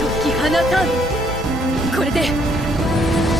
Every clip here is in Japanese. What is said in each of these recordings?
解き放たん。これで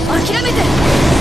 諦めて。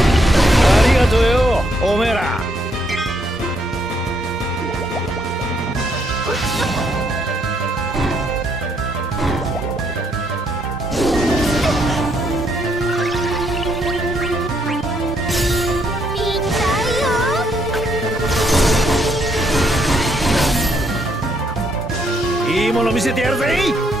もの見せてやるぜ。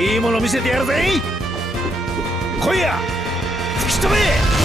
いいもの見せてやるぜ今夜や。吹き飛べ。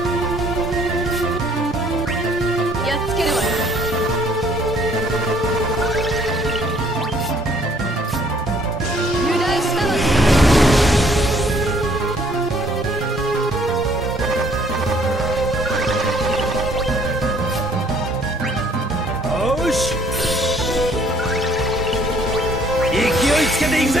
いつけていくぜ。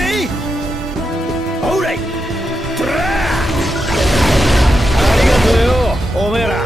オーイトラありがとうよおめえら。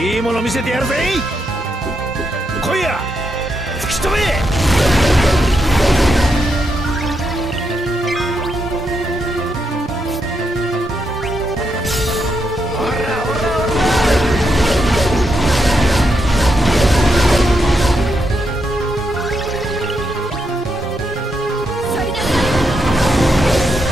いいもの見せてやるぜ。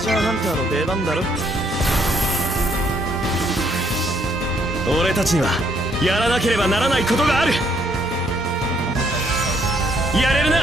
レジャーハンターの出番だろ。俺たちにはやらなければならないことがある。やれるな。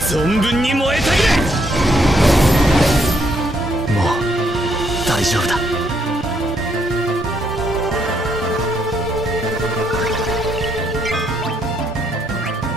存分に燃えたぎれもう大丈夫だ。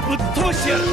ぶっ飛ばしてや。る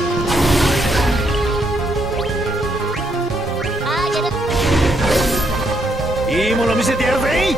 いいもの見せてやるぜ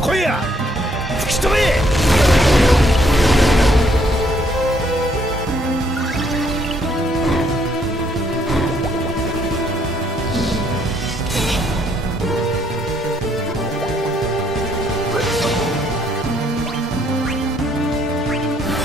来いや吹き飛べ。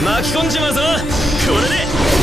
巻き込んじまうぞ。これで。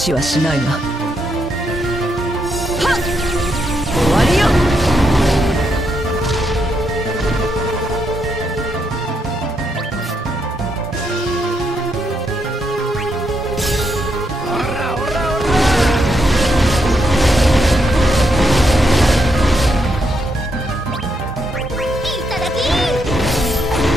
しはしないわ。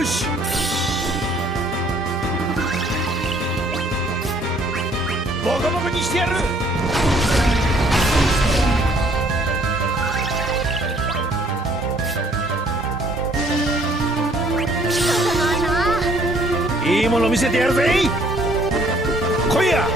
よし。ボコボコにしてやる。い ないいもの見せてやるぜ。来いや。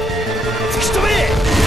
吹き飛べ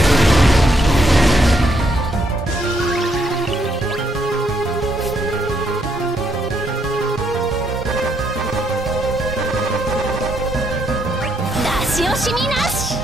し惜しみなし。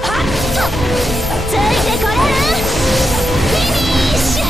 ハッと。ついてこれる。フィニッシュ。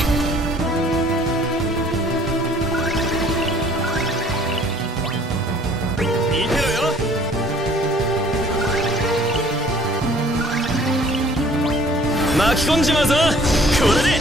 見てろよ。巻き込んじまうぞ。これで。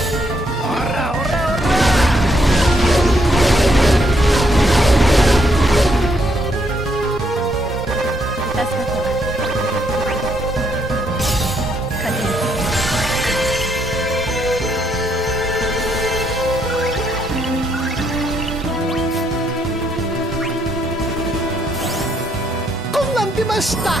ました。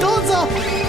どうぞ。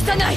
さない。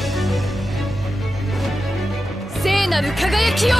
聖なる輝きよ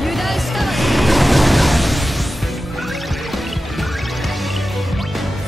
油断したわ。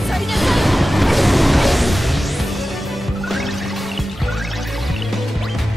去りなさ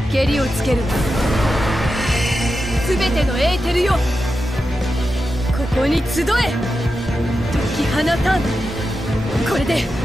い蹴りをつけるわ全てのエーテルよ。ここに集え。放たんこれで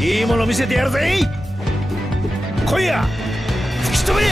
いいもの見せてやるぜ。来いや吹き飛べ。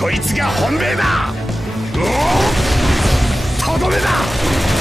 こいつが本命だ。おおとどめだ。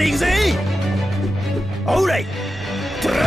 ていくぜ。オーライ。トラー。あ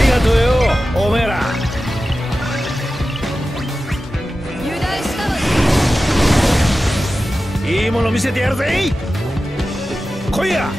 りがとうよおめえら。油断したわいいもの見せてやるぜ。来いや。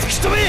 吹き飛べ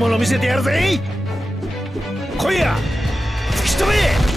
もの見せてやるぜ。来いや。吹き止め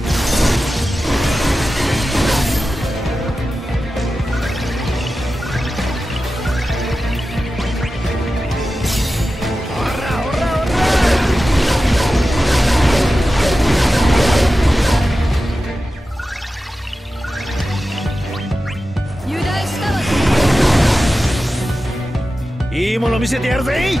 いもの見せてやるぜ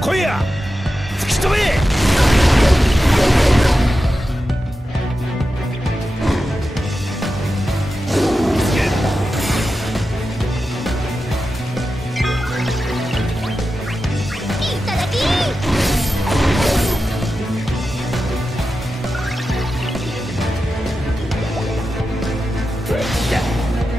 今夜吹き飛べ。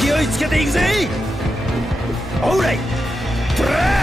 勢いつけていくぜ。オーライトラー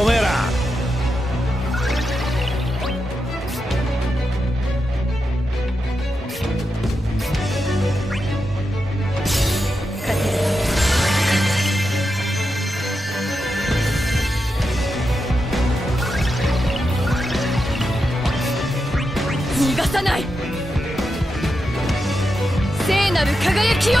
輝きを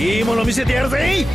いいもの見せてやるぜ。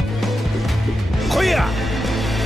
来いや。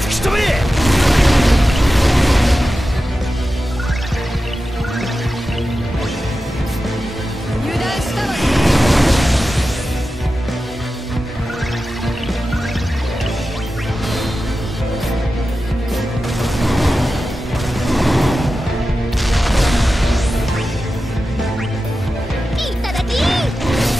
吹き飛べ。